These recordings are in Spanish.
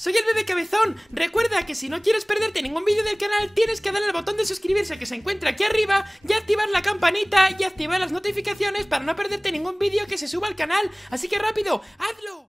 soy el bebé cabezón. Recuerda que si no quieres perderte ningún vídeo del canal, tienes que darle al botón de suscribirse que se encuentra aquí arriba y activar la campanita y activar las notificaciones para no perderte ningún vídeo que se suba al canal. Así que rápido, hazlo.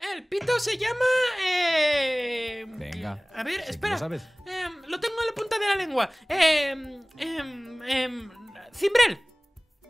El pito se llama... Eh... Venga. A ver, espera. lo sabes. Em, lo tengo en la punta de la lengua. Em, cimbrel.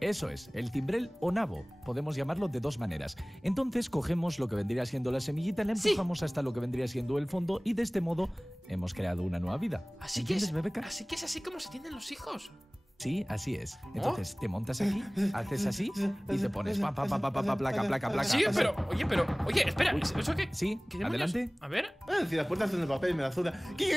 Eso es, el timbrel o nabo. Podemos llamarlo de dos maneras. Entonces cogemos lo que vendría siendo la semillita, la Sí. empujamos hasta lo que vendría siendo el fondo y de este modo hemos creado una nueva vida. Así que, ¿Entiendes, es, Bebeca? así que es así como se tienen los hijos. Sí, así es. Oh. Entonces te montas aquí, haces así y te pones pa pa pa pa pa pa placa placa placa. Sí, así. pero, oye, pero, oye, espera, ¿eso qué? Sí, ¿Qué adelante. A ver, Ah, si las puertas son de papel, me la suda.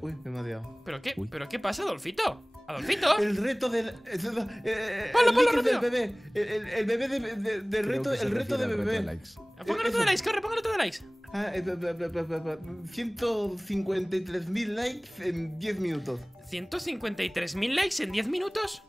Uy, me he mareado. ¿pero qué? Uy. ¿Pero qué pasa, Adolfito? ¿Adolfito? El reto del. eh, Ponlo, el ponlo líquido del bebé. El, el- el bebé de, de- del reto, el reto de reto bebé. likes. Póngalo todo de likes, corre, póngalo todo de likes. Ah, eh, bla, bla, bla, bla, bla, bla. 153.000 likes en 10 minutos. 153.000 likes en 10 minutos.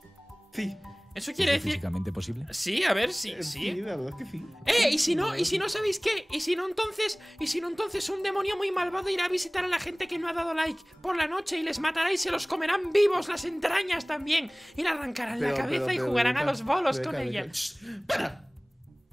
Sí. Eso ¿Es quiere decir... físicamente posible? Sí, a ver, sí, Eh, sí. la verdad es que sí. Eh, y si no, y si no sabéis qué, y si no entonces, y si no entonces un demonio muy malvado irá a visitar a la gente que no ha dado like por la noche y les matará y se los comerán vivos las entrañas también y le arrancarán la Pero, cabeza pero, y pero, jugarán a los bolos con ella.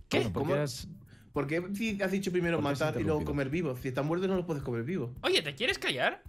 ¿Qué? Bueno, porque ¿Cómo? has- ¿Por qué has dicho primero ¿Por qué has matar y luego comer vivos? Si están muertos no los puedes comer vivos. Oye, ¿te quieres callar?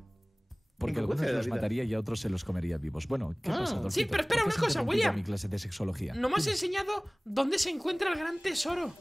Porque ¿En qué algunos de los mataría y a otros se los comería vivos. Bueno, ¿qué Ah. pasa, Sí, Adolfito? pero espera ¿Por qué una cosa, William. mi clase de sexología. No me has enseñado dónde se encuentra el gran tesoro.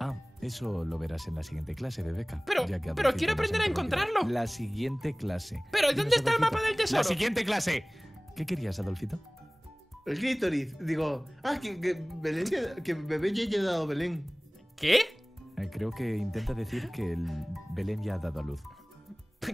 Ah, eso lo verás en la siguiente clase, Bebeca. Pero- ya que pero quiero aprender a encontrarlo. La siguiente clase. Pero, ¿y Dinos, dónde está el mapa del tesoro? La siguiente clase. ¿Qué querías, Adolfito? El clítoris. Digo, ah, que, que Belén ya- que bebé ya haya dado Belén. ¿Qué? Eh, creo que intenta decir que el Belén ya ha dado a luz.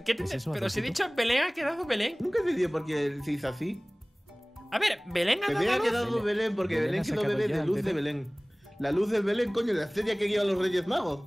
¿Qué te- ¿Es Pero si he dicho Belén ha quedado Belén. Nunca entendido por qué se hizo así. A ver, Belén ha Bebé dado ha quedado Belén- Belén porque Belén Belén, ha quedó bebé ya de luz de bebé. Belén. La luz de Belén, coño, la estrella que guía a los Reyes Magos.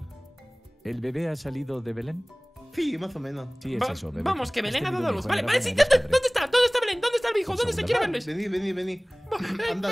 ¿El bebé ha salido de Belén? Sí, más o menos. Sí, es Va- eso, Bebeca. vamos, que Belén ha tenido dado luz. hijo Vale, vale, sí, ¿dónde, dónde está? ¿Dónde está Belén? ¿Dónde está el hijo? ¿Dónde está? Quiero Va, verles. Vení, vení, vení. Eh.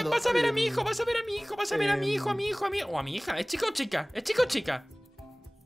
Vas a ver a mi Eh, hijo, vas a ver a mi hijo, vas a ver a mi hijo, a mi hijo, a mi o a mi hija. ¿Es chico o chica? ¿Es chico o chica?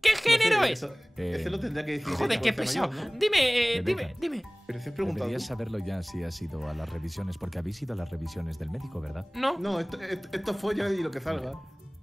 ¿Qué no sé, género es? eso- Eh, Ese lo tendría que decir. Joder, qué pesado. mayor, ¿no? Dime, eh, dime, dime. Pero si has preguntado. Deberías saberlo ya si has ido a las revisiones, porque habéis ido a las revisiones del médico, ¿verdad? No. No, esto, esto, esto es folla y lo que salga.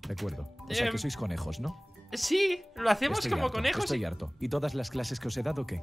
De acuerdo. O sea que sois conejos, ¿no? Sí, lo hacemos Estoy como harto, conejos. Estoy y- harto. ¿Y todas las clases que os he dado qué?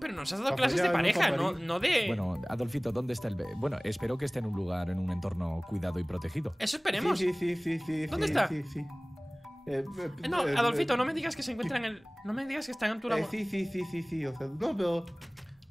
Pero nos has dado Pa' clases de pareja, pa' no, no de. Bueno, Adolfito, ¿dónde está el bebé? Bueno, espero que esté en un lugar, en un entorno cuidado y protegido. Eso esperemos. Sí, sí, sí, sí, sí. ¿Dónde sí, está? Sí, sí. Eh, eh, Eh, No, eh, Adolfito, eh, no me digas que se encuentra en el. No me digas que está en tu eh, labor. sí, sí, sí, sí, sí. O sea, no, pero.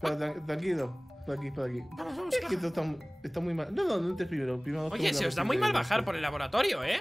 Pero tra- tranquilo. Por aquí, por aquí. Vamos, vamos, Es que baja. esto está, está muy mal. No, no, no entres primero. primero Oye, se os da muy mal bajar por el laboratorio, ¿eh?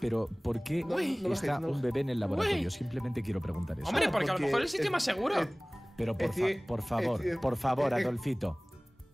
Pero, ¿por qué No, está no un bebé en el laboratorio? Uy. Simplemente quiero preguntar eso. Hombre, Ah, porque a lo mejor el sitio es- más seguro. es- Pero por, es fa- por favor, es- por favor, es- Adolfito.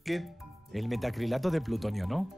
¿Qué? El metacrilato de plutonio, ¿no?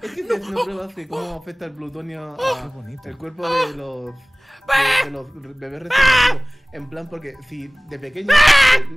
Es que haciendo pruebas de cómo afecta el plutonio Qué a el cuerpo de los, de, de los bebés recién nacidos. En plan, porque si de pequeño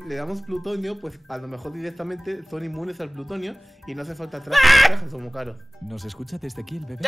le, damos plutonio, pues a lo mejor directamente son inmunes al plutonio y no hace falta trajes, trajes son muy caros. ¿Nos escucha desde aquí el bebé?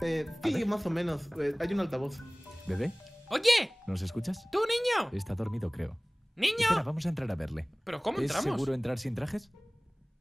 Eh, sí, más o menos. eh, hay un altavoz. ¿Bebé? Oye, ¿Nos escuchas? tú, niño. Está dormido, creo. Niño. Espera, vamos a entrar a verle. Pero ¿cómo ¿Es entramos? seguro entrar sin trajes?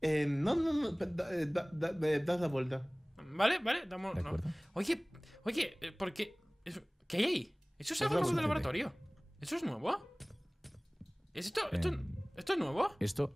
Eh, no, no, no. Da, eh, da, da, da- das la vuelta. Vale, vale, damos. ¿De no. Oye, oye, eh, ¿por qué? Eso- ¿Qué hay ahí? ¿Eso es algo del laboratorio? ¿Eso es nuevo? ¿Es esto, esto, Em, esto es nuevo? ¿Esto,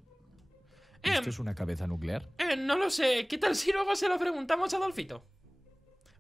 Em, ¿Esto es una cabeza nuclear? eh, no lo sé. ¿Qué tal si luego se lo preguntamos a Adolfito?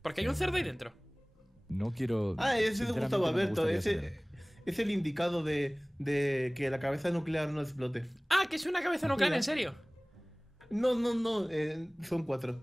Porque hay un cerdo ahí dentro. No quiero... Ah, ese es Gustavo Alberto. Ese es el indicado de, de que la cabeza nuclear no explote. Ah, que es una cabeza nuclear, en serio. No, no, no. eh, son cuatro.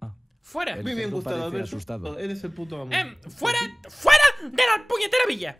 Ah, Fuera. El Muy bien, Gustavo parece Alberto. asustado. Eres el puto amo. Em, fuera, fuera de la puñetera villa.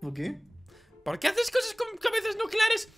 ¿Por qué? ¿Por qué haces cosas con cabezas nucleares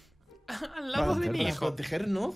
al lado Para de mi hijo? protegernos?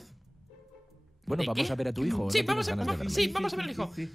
bueno, ¿De vamos qué? a ver a tu hijo. ¿o Sí, no vamos a- vamos- sí, vamos a ver al hijo. sí, sí.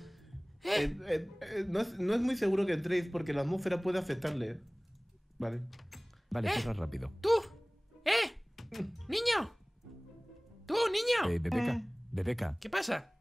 Eh, Eh, eh, eh, no, es, no es muy seguro que entréis porque la atmósfera puede afectarle. Vale. Vale, Eh. cierra rápido. ¡Tú! ¡Eh! ¡Niño! ¡Tú, niño! Eh, Bebeca, Bebeca, ¿Qué pasa?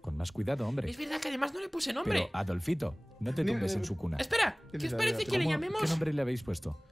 Con más cuidado, hombre. Es verdad que además no le puse nombre. Pero, Adolfito, no te tumbes en su cuna. Espera, ¿qué os parece que le ¿Cómo- llamemos? ¿Qué nombre le habéis puesto?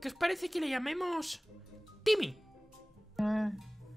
¿Qué os parece que le llamemos Timmy?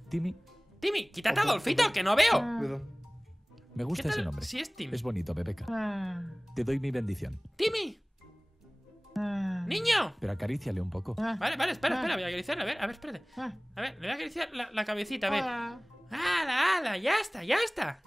Timmy. Timmy, quítate a Adolfito, que no veo. Perdón. Me ¿Qué gusta ese nombre. si es Timmy? Es bonito, Bebeca. Te doy mi bendición. Timmy, niño. Pero acaríciale un poco. Vale, vale, espera, espera, voy a acariciarle, a ver, a ver, espérate. A ver, le voy a acariciar la, la cabecita, a ver. ¡Hala, hala! ¡Ya está, ya está!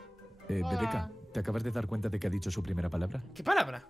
Eh, Bebeca, ¿te acabas de dar cuenta de que ha dicho su primera palabra? ¿Qué palabra?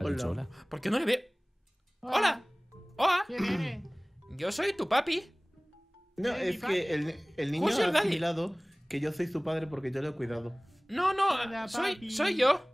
Ha dicho Hola. hola. ¿Por qué no le veo? ¡Hola! ¡Hola! ¿Quién? Yo soy tu papi. No, es que el, el niño ha asimilado que yo soy su padre porque yo lo he cuidado. No, no, Hola, soy, soy yo.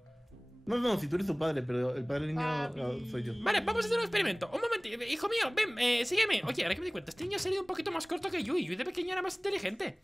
No, no, si tú eres su padre, pero el padre del niño Papi. ah, soy yo. Vale, vamos a hacer un experimento. Un momento, hijo mío, ven, eh, sígueme. Oye, ahora que me di cuenta, este niño ha salido un poquito más corto que Yui. Yui de pequeño era más inteligente.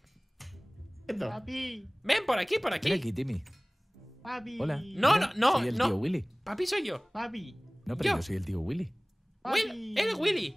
Entra. Papi, Ven, por aquí, por Ven aquí. aquí, Timmy. papi. Hola. No, no, no, Soy el no. tío Willy. Papi soy yo. Papi, No, pero Yo. yo soy el tío Willy. Will, Willy.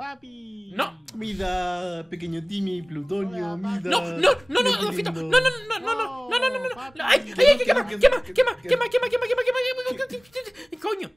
Papi. No. Mira, pequeño Timmy, Plutonio, Hola, mira. No, no, no, no, Adolfito. No, no, no, no, no, no, no, no, no, no. Ay, ay, ay, que quema, Que- quema, que- quema, que- quema, quema, quema, quema, quema, quema, quema, Coño.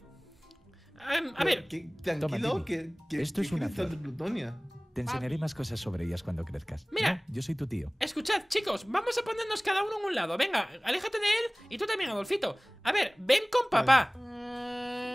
Em, A ver, tranquilo, que, que Esto es una de plutonio. Te enseñaré más cosas sobre ellas cuando crezcas. Mira. No, yo soy tu tío. escuchad, chicos, vamos a ponernos cada uno en un lado. Venga, aléjate de él y tú también, Adolfito. A ver, ven con papá.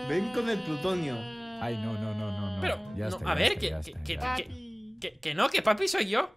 Ven con el plutonio. Ay, no, no, no, no. no. Pero, Ya no, está, a ya ver, está, que- que- está, que- ya. que- Papi. Que, que no, que papi soy yo.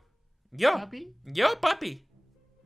Yo, Papi. yo, papi.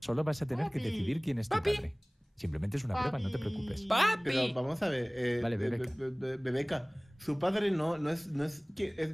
Solo vas a tener que decidir quién es tu Papi. padre. Simplemente es una prueba, no te preocupes. Papi. Pero vamos a ver, eh, Vale, Be- Bebeca. Be- Be- Bebeca, su padre no, no es, no es,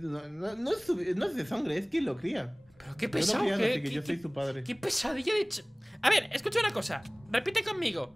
no, no- no es, su- no es de sangre, es quien lo cría. Pero qué Yo lo he pesado, así que qué- yo soy su padre. qué pesadilla de... ch- A ver, escucha una cosa. Repite conmigo.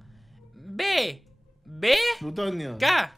B, B, Plutonio. K.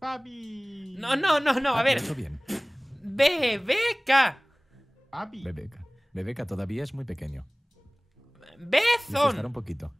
Papi. No, no, no, no, a Ah, ver. Bien. B, B, K. Papi. Bebeca. Bebeca todavía es muy pequeño. Bezón. costará un poquito.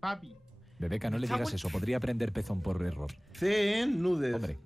Papi. Bebeca, no le digas eso. Podría aprender pezón por error. C nudes. Hombre.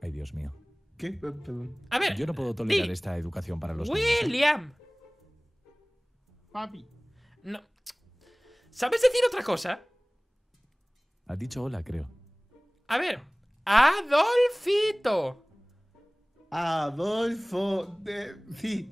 Ay, Dios mío. ¿Qué? Eh, Perdón. A ver, Yo no puedo tolerar di- esta educación para los niños. ¿eh? William. Papi. No. ¿Sabes decir otra cosa? Has dicho hola, creo. A ver. Adolfito. Adolfo. De... Sí.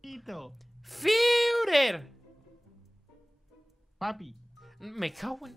Tito. Führer. Papi. Me cago en...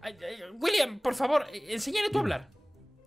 Ay, ay, William, por favor, eh, enséñale tú a hablar.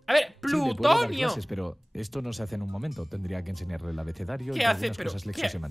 A ver, Sí, plutonio. clases, pero esto no se hace en un momento. Tendría que enseñarle el abecedario y ¿Qué hace? algunas Pero, cosas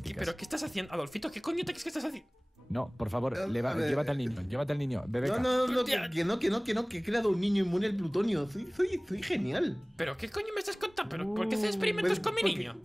¿qué. ¿Pero qué estás haciendo? Adolfito, ¿qué coño te crees que estás haciendo? No, por favor, leva- a ver, llévate al niño, llévate al niño. Bebeca. No, no, no, que, que no, que no, que no, que he creado un niño inmune al plutonio. Soy, soy, soy genial. ¿Pero qué coño me estás contando? ¿Pero por qué haces experimentos Pues, con mi porque- niño?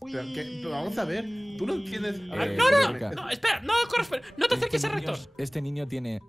Pero, que- pero vamos a ver, tú no tienes- A Eh, no, no, Bebeca. no, espera, no, corre, no te Este acerques al niño- rector. Este niño tiene.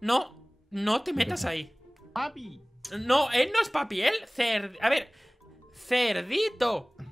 No, no te metas ahí. Papi. No, él no es papi, él cer... A ver, cerdito. Ah,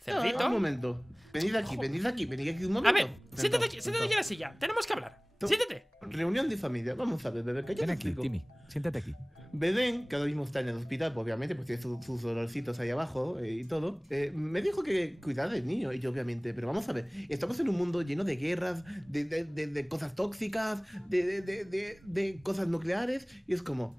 ¿Cerdito? un momento. Venid aquí, venid aquí, venid aquí un momento. A ver, siéntate Sentaos, aquí, siéntate aquí en la silla. Tenemos que hablar. Tú- Siéntate. Reunión de familia. Vamos a ver, Bebeca, yo Ven aquí, explico. Timmy. Siéntate aquí. Bedén, que ahora mismo está en el hospital, pues, obviamente, pues tiene su- sus dolorcitos ahí abajo eh, y todo. eh, me dijo que cuidara del niño, y yo obviamente, pero vamos a ver, estamos en un mundo lleno de guerras, de, de- de- de cosas tóxicas, de, de- de- de- de cosas nucleares, y es como...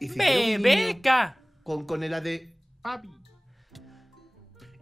¿y si creo un niño Bebeca. con, con el AD, Papi.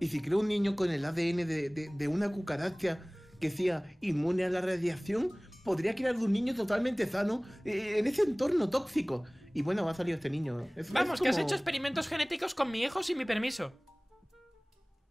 Y si creo un niño con el ADN de, de- de una cucaracha que sea inmune a la radiación, podría crear un niño totalmente sano eh, en ese entorno tóxico. Y bueno, va a salir este niño. Es- Vamos, es que has hecho experimentos genéticos con mi hijo sin mi permiso.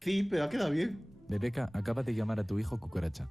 Sí, pero ha quedado bien. Bebeca, acaba de llamar a tu hijo cucaracha.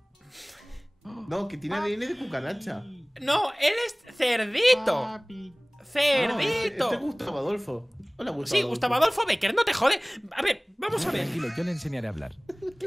No, que tiene ADN de cucaracha. No, él es cerdito. Papi. No, este, Cerdito. este es Gustavo Adolfo. Hola, Gustavo. Sí, Gustavo Adolfo Becker, no te jode. A ver, vamos a ver. Tranquilo, yo le enseñaré a hablar.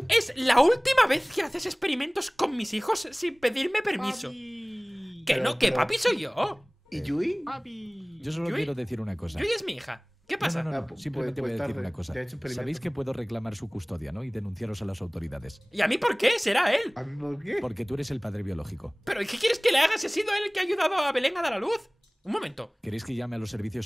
Es la última vez que haces experimentos con mis hijos sin pedirme permiso. Papi. Que Pero- no, que pero- papi soy yo. ¿Y Yui? Papi. Yo solo Yui- quiero decir una cosa. Yui es mi hija. ¿Qué pasa? no, no, Ah, no, pues- Simplemente voy a decir una cosa. Sabéis que puedo reclamar su custodia, ¿no? Y denunciaros a las autoridades. ¿Y a mí por qué? Será él. ¿A mí por qué? Porque tú eres el padre biológico. ¿Pero ¿y qué quieres que le haga si ha sido él el que ha ayudado a Belén a dar a luz? Un momento. ¿Queréis que llame a los servicios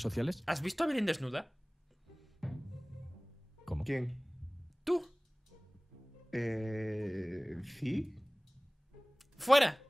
sociales? ¿Has visto a Belén desnuda? ¿Cómo? ¿Quién? Tú. Eh. ¿Sí? Fuera.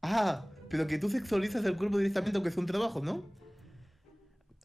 Ah, pero que tú sexualizas el cuerpo directamente, aunque es un trabajo, ¿no?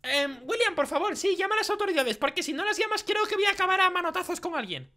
Em, William, por favor, sí, llama a las autoridades, porque si no las llamas creo que voy a acabar a manotazos con alguien.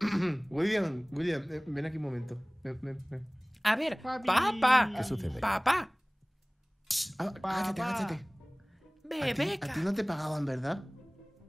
William, William, eh, ven aquí un momento. Ven, ven, ven. A ver, Papi. papá. ¿Qué sucede? Papá. Ah, agáchate, agáchate. A ti, Bebeca. a ti no te pagaban, ¿verdad?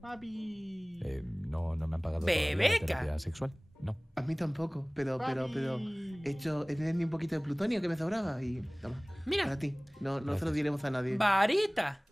Papi. Eh, no, no me han pagado Bebeca. terapia sexual. No. A mí tampoco, pero, pero, pero. Papi. He hecho, he tenido un poquito de plutonio que me sobraba y. Toma, Mira, para ti. No, no se lo diremos a nadie. varita.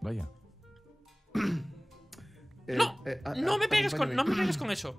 Vaya. Eh, No, eh, a- no a- me pegues con, no me pegues con eso.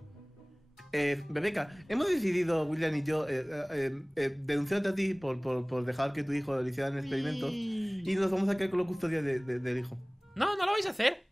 Eh, Bebeca, hemos decidido, William y yo, eh, eh, eh, eh, denunciarte a ti por, por, por dejar que tu hijo le hicieran experimentos Papi. y nos vamos a quedar con la custodia de- de- del hijo. No, no lo vais a hacer.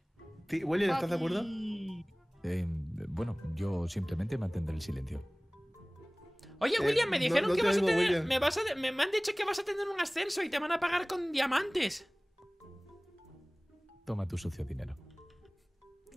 Sí, William, ¿estás de acuerdo? Eh, bueno, yo simplemente mantendré el silencio. Oye, Eh, William, me dijeron no que te vas a tener. William. Me, vas a, me, me han dicho que vas a tener un ascenso y te van a pagar con diamantes. Toma tu sucio dinero.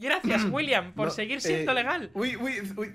Gracias, William, por No, seguir siendo eh, legal. Uy, uy, uy,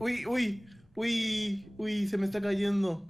uy, uy, uy, uy, se me está cayendo.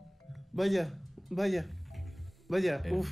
Vaya, vaya, vaya, Eh. uf,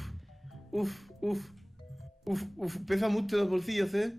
uf, uf, uf, uf, pesa mucho los bolsillos, ¿eh?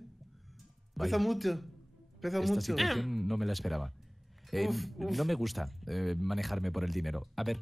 Pesa Vaya. mucho, pesa Esta mucho. situación no me la esperaba. Eh, Uf, uf. No me gusta eh, manejarme por el dinero. A ver,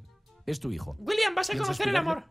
es tu hijo. William, vas a ¿Piensas conocer el cuidarle? amor.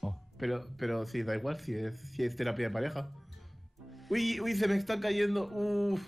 Oh, Pero, pero sí, da igual si es, si es terapia de pareja. Uy, uy, se me está cayendo, uf.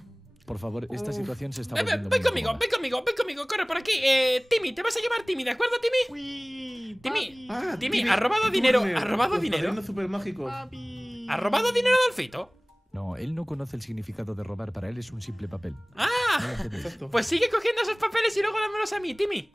por favor, esta Uf. situación se está volviendo ven conmigo, ven conmigo, ven conmigo, corre por aquí. Eh, Timmy, te vas a llamar Timmy, ¿de acuerdo, Timmy? Uy, Timmy. Ah, Timmy, ¿ha robado dinero? ¿Ha robado dinero? super mágicos. Papi. ¿Has robado dinero, Dolfito? No, él no conoce el significado de robar. Para él es un simple papel. Ah, No pues sigue cogiendo esos papeles y luego dámelos a mí, Timmy.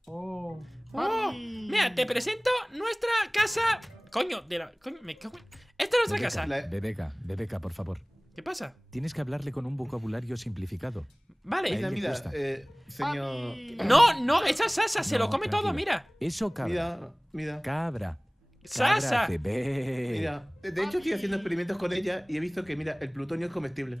Oh. Oh, mira, te presento nuestra casa. Coño, de la. Coño, me cago en. Esta es nuestra Bebeca, casa. La- Bebeca, Bebeca, por favor. ¿Qué pasa? Tienes que hablarle con un vocabulario simplificado. Vale. Mira, mira, eh, señor. No, no, esa es Sasa, se No, lo come todo, mira. Eso cabra. Mira, mira. Cabra. Sasa. Mira, de de hecho estoy haciendo experimentos con ella y he visto que, mira, el plutonio es comestible.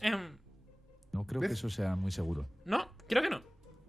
Em, No creo ¿Ves? que eso sea muy seguro. no, creo que no.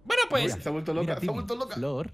Bueno, pues, Mira, se ha vuelto loca, Mira, se ha Timmy, vuelto loca. Flor.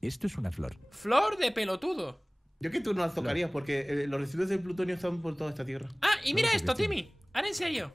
Esto es una flor. flor de pelotudo. Yo que tú no las tocarías porque eh, los residuos del plutonio están por toda esta tierra. Ah, y mira No, esto. Timmy. Ahora en serio.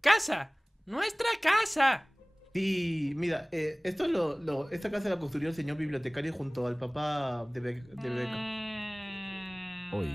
Casa. Nuestra casa. Sí, mira, eh, esto es lo, lo- esta casa la construyó el señor bibliotecario junto al papá de, Be- de Beca. Hoy.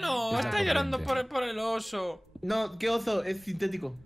No, está llorando por, el oso. No, qué oso, es sintético.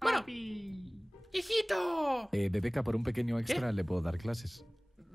Bueno. Papi. ¡Hijito! Eh, Bebeca, por un pequeño extra le puedo dar clases.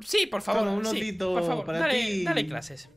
Sí, por favor. Toma, un sí, por favor, para dale, ti. dale clases.